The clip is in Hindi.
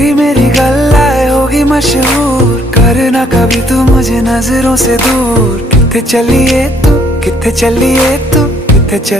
मेरी गल्लाए होगी मशहूर। करना कभी तू मुझे नज़रों से दूर। कितने चलिए तू? कितने चलिए तू? कितने चल